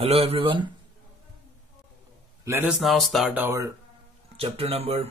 Hello everyone. Let us now start our chapter number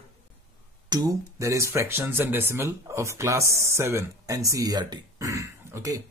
2 that is fractions and decimal of class 7 NCERT. okay.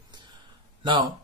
Now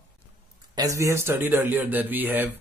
as we have studied earlier that we have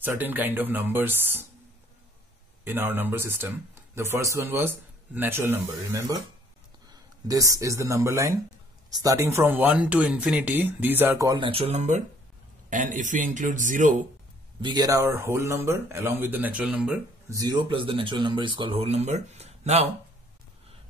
certain kind of numbers in our number system. The first one was natural number. Remember? This is the number line. Starting from 1 to infinity, these are called natural number and if we include 0 we get our whole number along with the natural number. 0 plus the natural number is called whole number. Now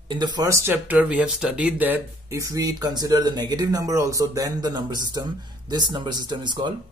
in the first chapter we have studied that if we consider the negative number also then the number system this number system is called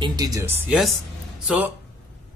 integers. Yes? So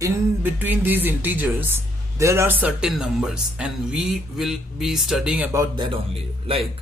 in between these integers there are certain numbers and we will be studying about that only. Like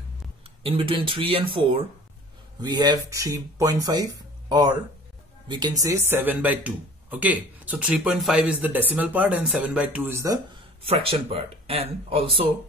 in between 3 and 4 we have 3.5 or we can say 7 by 2 okay? So 3.5 is the decimal part and 7 by 2 is the fraction part. And also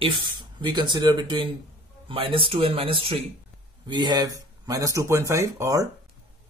if we consider between minus 2 and minus 3 we have minus 2.5 or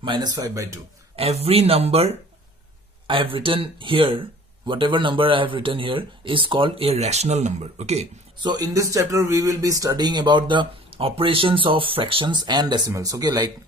minus 5 by 2 every number I have written here whatever number I have written here is called a rational number. Okay? So in this chapter we will be studying about the operations of fractions and decimals. Okay? Like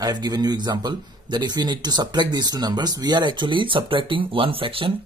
I have given you example that if we need to subtract these two numbers, we are actually subtracting one fraction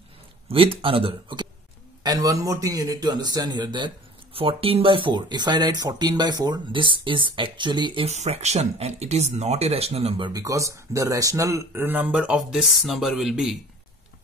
with another. Okay. And one more thing you need to understand here that 14 by 4, if I write 14 by 4, this is actually a fraction and it is not a rational number because the rational number of this number will be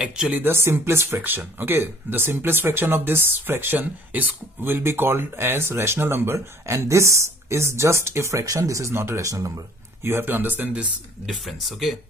actually the simplest fraction okay the simplest fraction of this fraction is will be called as rational number and this is just a fraction this is not a rational number you have to understand this difference okay?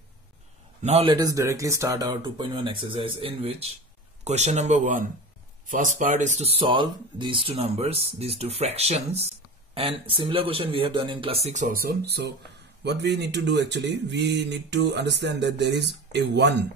Now let us directly start our 2.1 exercise in which question number one, first part is to solve these two numbers these two fractions and similar question we have done in class 6 also. So what we need to do actually we need to understand that there is a 1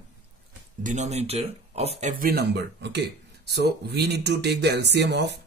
denominator of every number okay? So we need to take the LCM of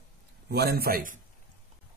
1 and 5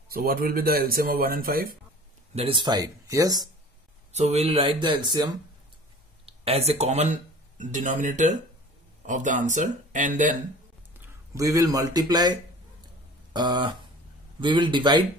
so what will be the LCM of 1 and 5 that is 5 yes so we'll write the LCM as a common denominator of the answer and then we will multiply uh, we will divide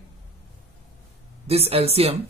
this LCM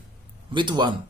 with 1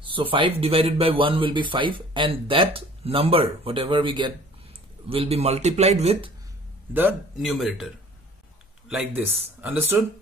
so 5 divided by 1 will be 5 and that number whatever we get will be multiplied with the numerator. Like this. Understood?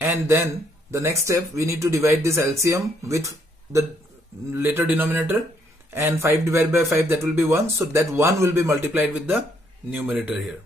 And then the next step we need to divide this LCM with the later denominator and 5 divided by 5 that will be 1 so that 1 will be multiplied with the numerator here.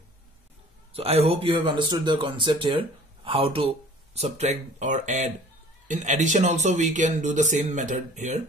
So I hope you have understood the concept here how to subtract or add. In addition also we can do the same method here.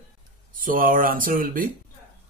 So our answer will be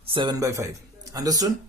7 by 5 understood?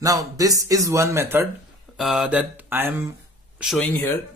Now this is one method uh, that I am showing here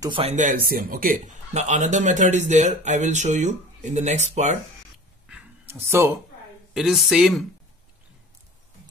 to find the LCM okay. Now another method is there. I will show you in the next part so it is same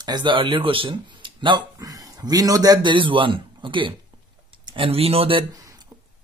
as the earlier question. Now we know that there is 1 okay and we know that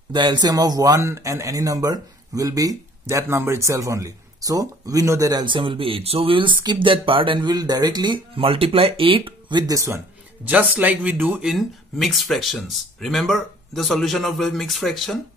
the LCM of 1 and any number will be that number itself only. So we know that LCM will be 8. So we will skip that part and we will directly multiply 8 with this one. Just like we do in mixed fractions. Remember the solution of a mixed fraction?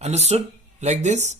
Understood? Like this?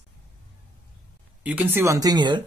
You can see one thing here.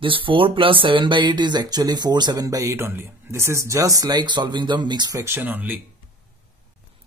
This 4 plus 7 by 8 is actually 4 7 by 8 only. This is just like solving the mixed fraction only.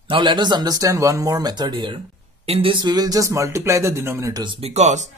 Now let us understand one more method here. In this we will just multiply the denominators because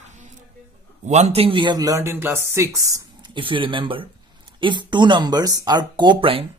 one thing we have learned in class 6 if you remember if two numbers are co-prime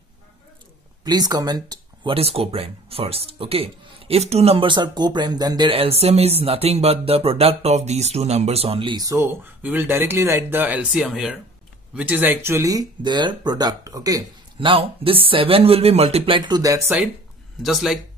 please comment what is co-prime first okay if two numbers are co-prime then their LCM is nothing but the product of these two numbers only. So we will directly write the LCM here which is actually their product. Okay. Now this 7 will be multiplied to that side just like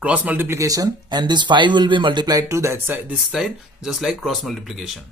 cross multiplication and this 5 will be multiplied to that side this side just like cross multiplication.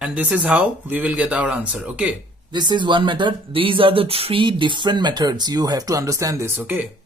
And this is how we will get our answer. Okay. This is one method. These are the three different methods. You have to understand this. Okay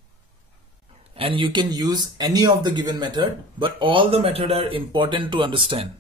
and you can use any of the given method but all the method are important to understand.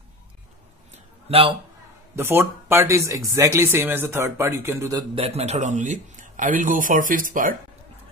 Now the fourth part is exactly same as the third part you can do the, that method only. I will go for fifth part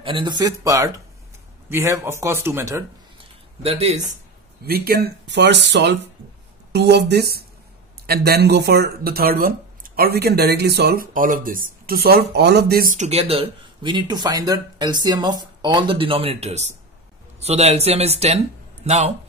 and in the fifth part we have of course two method that is we can first solve two of this and then go for the third one or we can directly solve all of this. To solve all of this together we need to find the LCM of all the denominators. So the LCM is 10. Now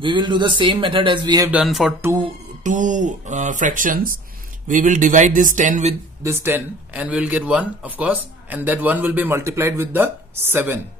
we will do the same method as we have done for two, two uh, fractions. We will divide this 10 with this 10 and we will get 1 of course and that 1 will be multiplied with the 7.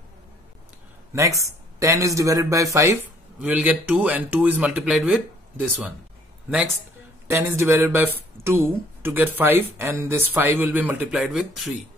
Next 10 is divided by 5 we will get 2 and 2 is multiplied with this one. Next 10 is divided by 2 to get 5 and this 5 will be multiplied with 3.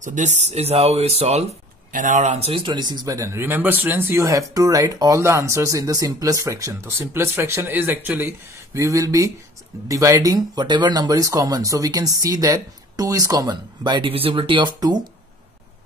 So this is how we solve and our answer is 26 by 10. Remember students you have to write all the answers in the simplest fraction. The simplest fraction is actually we will be dividing whatever number is common. So we can see that 2 is common by divisibility of 2.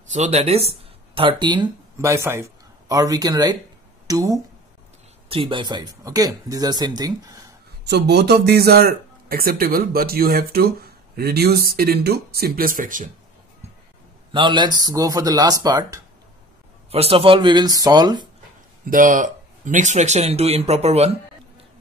So that is 13 by 5 or we can write 2 3 by 5 okay these are same thing so both of these are acceptable but you have to reduce it into simplest fraction now let's go for the last part. First of all, we will solve the mixed fraction into improper one.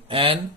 And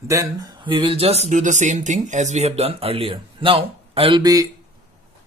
then we will just do the same thing as we have done earlier. Now I will be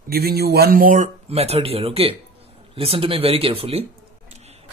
giving you one more method here okay? Listen to me very carefully.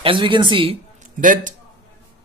As we can see that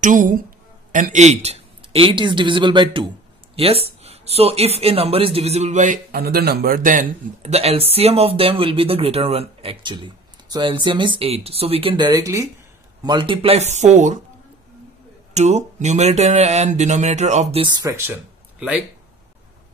2 and 8 8 is divisible by 2 yes so if a number is divisible by another number, then the LCM of them will be the greater one actually. So LCM is 8. So we can directly multiply 4 to numerator and denominator of this fraction. Like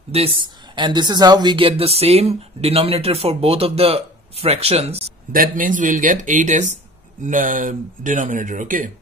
this. And this is how we get the same denominator for both of the fractions. That means we will get 8 as uh, denominator okay?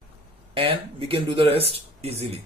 And we can do the rest easily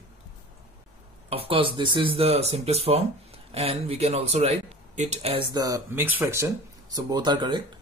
of course this is the simplest form and we can also write it as the mixed fraction. So both are correct.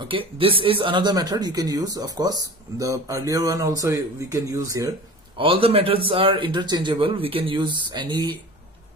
Okay this is another method you can use of course. The earlier one also we can use here. All the methods are interchangeable. We can use any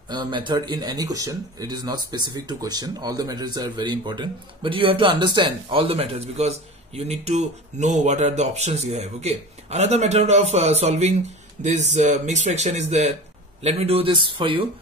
uh, method in any question. It is not specific to question. All the methods are very important. But you have to understand all the methods because you need to know what are the options you have okay? Another method of uh, solving this uh, mixed fraction is that let me do this for you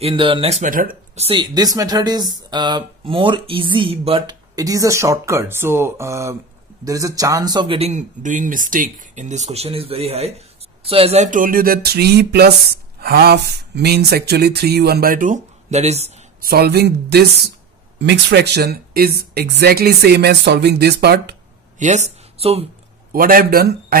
in the next method. See this method is uh, more easy but it is a shortcut. So uh, there is a chance of getting doing mistake in this question is very high. So as I've told you that 3 plus half means actually 3 1 by 2 that is solving this mixed fraction is exactly same as solving this part. Yes? So what I have done I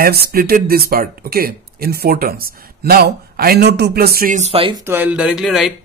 have splitted this part okay in four terms now I know 2 plus 3 is 5 so I will directly write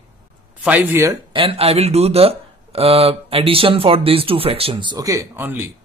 5 here and I will do the uh, addition for these two fractions okay only.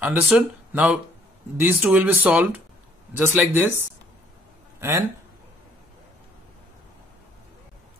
Understood? Now these two will be solved just like this and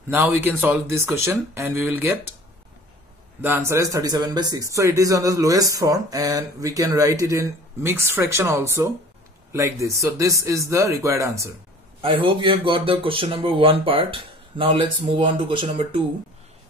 now we can solve this question and we will get the answer is 37 by 6 so it is on the lowest form and we can write it in mixed fraction also like this. So this is the required answer I hope you have got the question number one part. Now let's move on to question number two.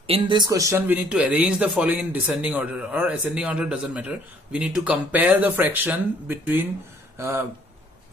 In this question, we need to arrange the following in descending order or ascending order doesn't matter. We need to compare the fraction between, uh,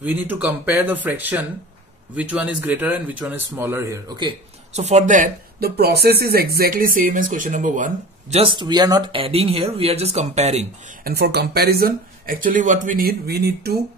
we need to compare the fraction which one is greater and which one is smaller here. Okay. So for that, the process is exactly same as question number one. Just we are not adding here, we are just comparing. And for comparison, actually what we need, we need to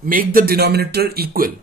make the denominator equal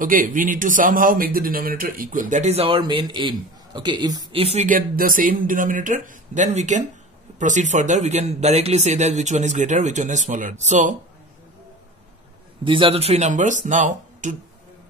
okay we need to somehow make the denominator equal. That is our main aim. Okay if if we get the same denominator then we can proceed further. We can directly say that which one is greater which one is smaller. So these are the three numbers. Now to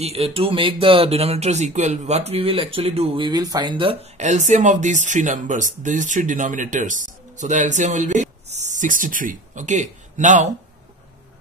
uh, to make the denominators equal what we will actually do we will find the LCM of these three numbers these three denominators. So the LCM will be 63 okay now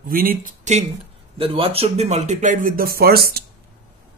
we need to think that what should be multiplied with the first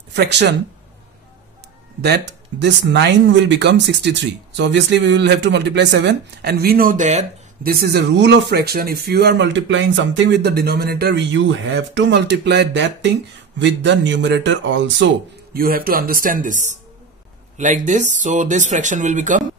fraction that this 9 will become 63 so obviously we will have to multiply 7 and we know that this is a rule of fraction. If you are multiplying something with the denominator you have to multiply that thing with the numerator also. You have to understand this. Like this so this fraction will become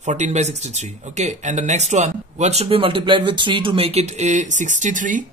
14 by 63 okay and the next one what should be multiplied with 3 to make it a 63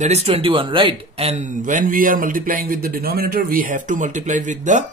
that is 21 right? And when we are multiplying with the denominator we have to multiply with the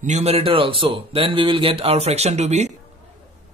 numerator also. Then we will get our fraction to be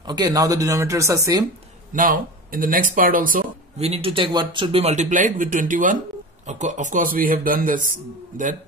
okay now the denominators are same. Now in the next part also we need to check what should be multiplied with 21 of course we have done this that.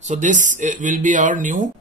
So this eh, will be our new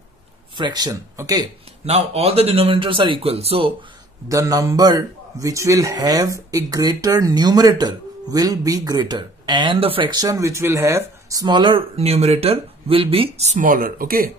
fraction okay? Now all the denominators are equal. So the number which will have a greater numerator will be greater and the fraction which will have smaller numerator will be smaller okay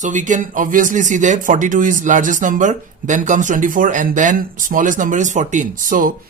so we can obviously see that 42 is largest number, then comes 24 and then smallest number is 14. So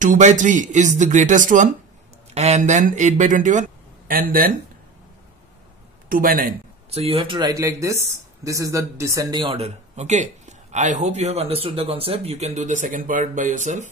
2 by 3 is the greatest one and then 8 by 21 and then 2 by 9. So you have to write like this. This is the descending order. Okay. I hope you have understood the concept. You can do the second part by yourself.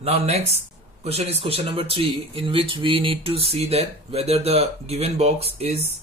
Now next question is question number 3 in which we need to see that whether the given box is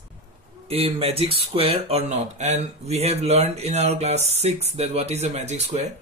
a magic square or not. And we have learned in our class 6 that what is a magic square.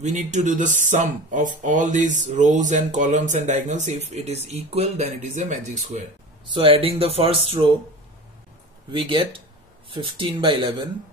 We need to do the sum of all these rows and columns and diagonals. If it is equal then it is a magic square. So adding the first row we get 15 by 11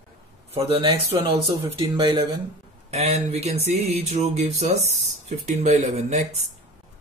for the next one also 15 by 11 and we can see each row gives us 15 by 11 next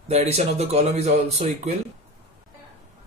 the addition of the column is also equal.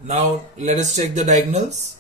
Now let us check the diagonals.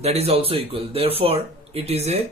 That is also equal. Therefore it is a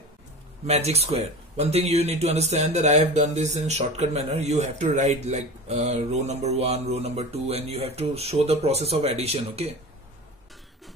magic square. One thing you need to understand that I have done this in shortcut manner. You have to write like uh, row number 1 row number 2 and you have to show the process of addition okay?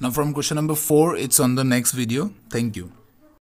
Now from question number 4 it's on the next video. Thank you